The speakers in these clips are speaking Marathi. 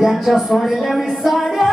यांच्या सोडल्या मी साड्या.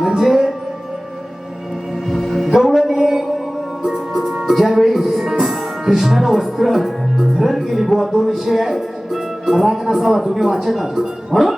म्हणजे गवळणी ज्यावेळी कृष्णानं वस्त्र धरण केली बुवा तो विषय आहे. राग नसावा तुम्ही वाचत आहात. म्हणून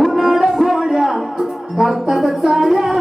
उन्हाळ घोड्या करतात चाड्या.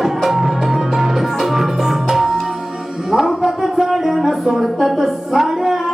लावतात चाड्या न सोडतात साड्या.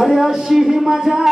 अरे अशी ही माझ्या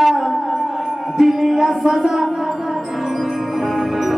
दिली या सजा.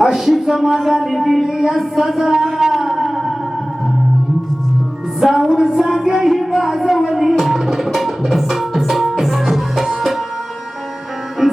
अशीच माझ्या दिली या सजा. जाऊन सांगे ही वाजवली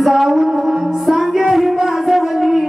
जाऊन सांगे ही वाजवली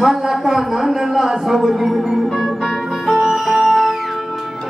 मला कानान लाजवली.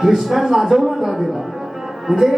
कृष्णा लाजवलं राधेला. म्हणजे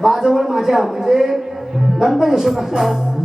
माझवळ माझ्या म्हणजे नंतर यशोदाच्या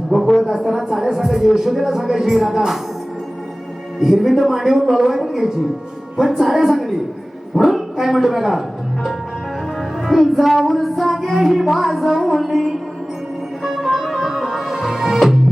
गोकुळात असताना चाळ्या सांगायची यशोदेला सांगायची राधा हिरवी तर मांडीवर लढवाय पण घ्यायची पण चाड्या सांगली. म्हणून काय म्हणतो बघा जाऊन सागे ही वाजवली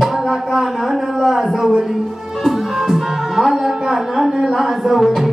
मला कानान लाजवली मला कानान लाजवली